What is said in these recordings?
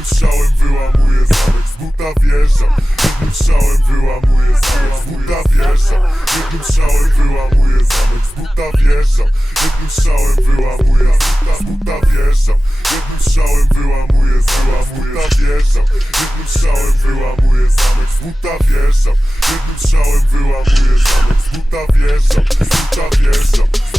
Jednym strzałem wyłamuję zamek, z buta wjeżdżam Jednym strzałem wyłamuję zamek, z buta wjeżdżam Jednym strzałem wyłamuję zamek, z buta wjeżdżam Jednym strzałem wyłamuję z buta, z buta wjeżdżam Jednym strzałem wyłamuję zamek, z buta wjeżdżam Jednym strzałem wyłamuję zamek, z buta wjeżdżam Jednym strzałem wyłamuję zamek, z buta wjeżdżam Z buta wjeżdżam, z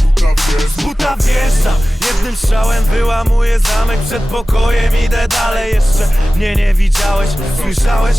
buta wjeżdżam buta wjeżdżam Jednym strzałem wyłamuję zamek przed pokojem. Idę dalej, jeszcze. Mnie nie widziałeś Słyszałeś?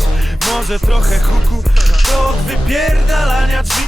Może trochę huku? To od wypierdalania drzwi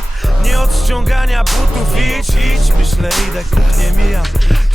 Nie od ściągania butów. Idź, idź, myślę idę, kuchnię mijam.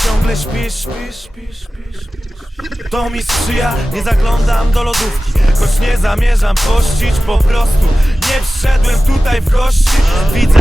Ciągle śpisz, śpisz, śpisz, śpisz, śpisz. To mi sprzyja, nie zaglądam do lodówki. Choć nie zamierzam pościć po prostu Nie wszedłem tutaj w gości. Widzę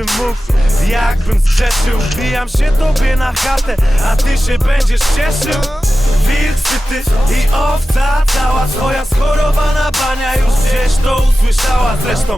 Jakbym mógł, jakbym zgrzeczył Wbijam się tobie na chatę, a ty się będziesz cieszył. Wilk syty i owca cała Twoja schorowana bania już gdzieś to usłyszała. Zresztą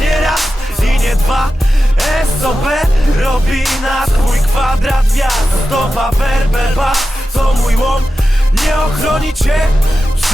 nie raz i nie dwa SOB robi na twój kwadrat wjazd. Stopa werbel bas, to mój łom. Nie ochroni cię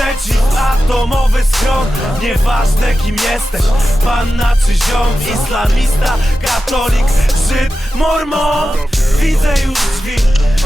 Przeciwatomowy schron Nieważne kim jesteś Panna czy ziom. Islamista, katolik, Żyd, mormon. Widzę już drzwi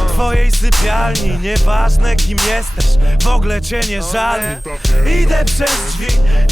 Twojej sypialni. Nieważne kim jesteś W ogóle cię nie żali Idę przez drzwi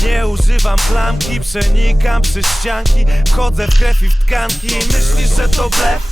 Nie używam klamki Przenikam przez ścianki Wchodzę w krew i w tkanki. Myślisz, że to blef?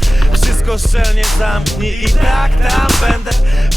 Wszystko szczelnie zamknij I tak tam będę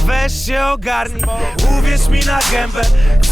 Weź się ogarnij Uwierz mi na gębę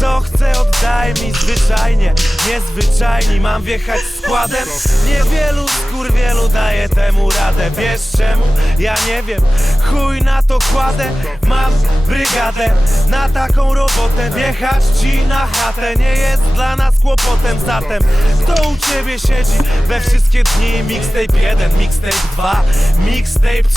Co chcę oddaj mi zwyczajnie Niezwyczajni mam wjechać składem. Niewielu skurwielu daje temu radę. Wiesz czemu? Ja nie wiem. Chuj na to kładę. Mam brygadę Na taką robotę. Wjechać ci na chatę Nie jest dla nas kłopotem. Zatem kto u ciebie siedzi? We wszystkie dni Mixtape 1, mixtape 2 Mixtape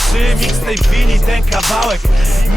3, mixtape wini ten kawałek.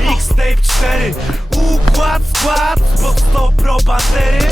Mixtape 4 Układ, skład Pod 100 pro bandery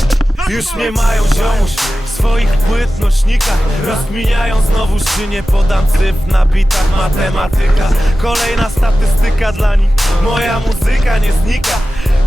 Już mnie mają ziomuś W swoich płyt nośnikach Rozkminiają znowu czy nie podam cyf Na bitach. Matematyka Kolejna statystyka dla nich. Moja muzyka nie znika.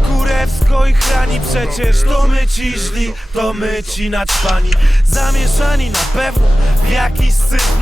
Kurewsko ich chrani przecież. To my ci źli, to my ci naćpani. Zamieszani na pewno W jakiś syf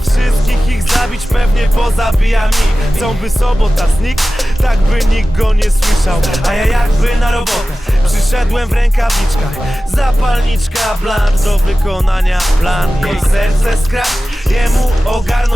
wszystkich Ich zabić pewnie pozabija mi. Chcą by sobota znikł Tak by nikt go nie słyszał. A ja jakby na robotę Przyszedłem w rękawiczkach. Zapalniczka blank do wykonania plan Jej serce skrać Jemu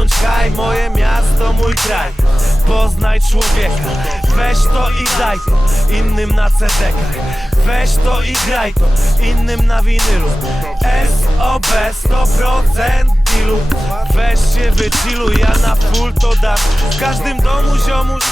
haj Moje miasto, mój kraj. Poznaj człowieka. Weź to i daj to Innym na cedekach Weź to i graj to Innym na winylu. SOB 100% dealu. Weź się wychilluj, ja na full to dam. W każdym domu ziomuś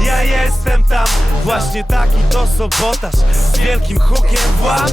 Ja jestem tam. Właśnie taki to sobotaż. Z wielkim hukiem włam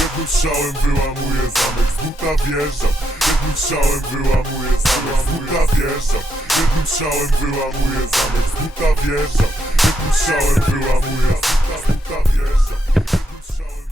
Jednym strzałem wyłamuję zamek, z buta wjeżdżam Jednym strzałem wyłamuję zamek, z buta wjeżdżam Jednym strzałem wyłamuję zamek, z buta wjeżdżam Jednym strzałem wyłamuję z buta, z buta wjeżdżam